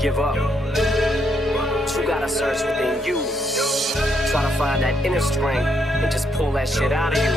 give up. But you gotta search within you. Try to find that inner strength and just pull that shit out of you.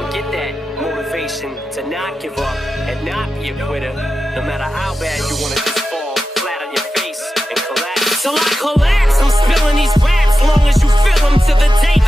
And get that motivation to not give up and not be a quitter. No matter how bad you wanna just fall flat on your face and collapse. Till I collapse, I'm spilling these raps long as you feel them to the day.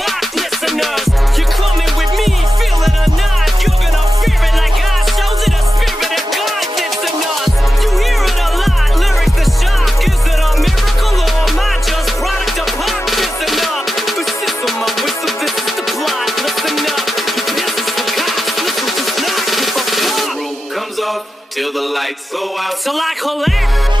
till the lights go out. So like, hilarious.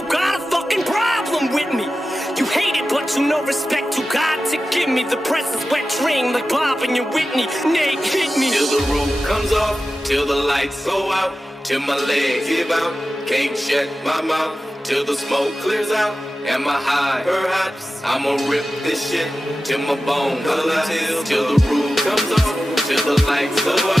respect to God to give me. The press wet dream like Bob and your Whitney. Nate hit me. Till the roof comes off, till the lights go out, till my legs give out. Can't shut my mouth till the smoke clears out. Am I high? Perhaps I'ma rip this shit till my bone collapse. Till the roof comes off, till the lights go out.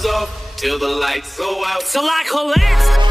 comes off till the lights go out. So like collapse.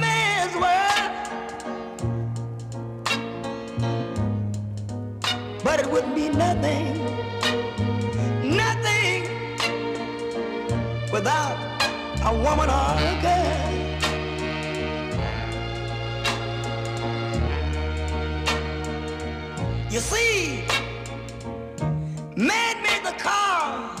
Man made the cars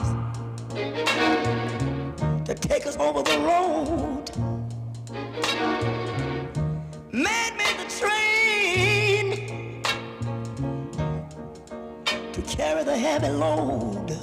to take us over the road. Man made the train to carry the heavy load.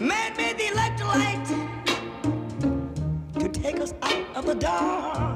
Man made the electric light to take us out of the dark.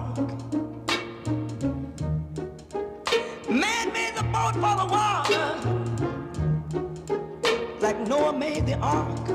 Like Noah made the ark.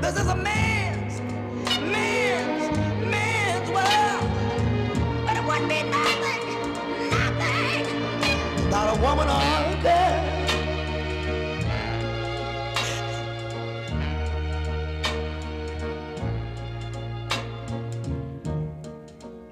This is a man's, man's, man's world. But it wouldn't be nothing, nothing without a woman or a girl.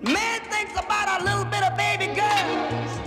Man thinks about a little bit of baby girls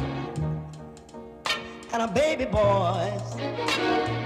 and a baby boys.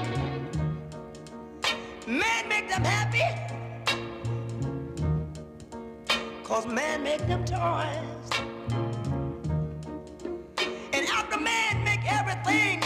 Man make them happy, cause man make them toys. And after man make everything,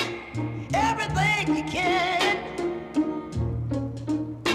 everything he can,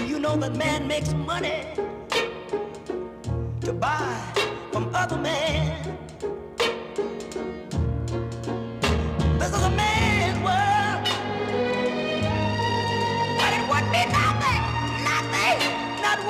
you know that man makes money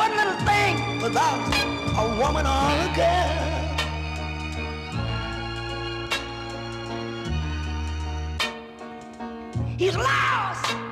one little thing without a woman or a girl. He's lost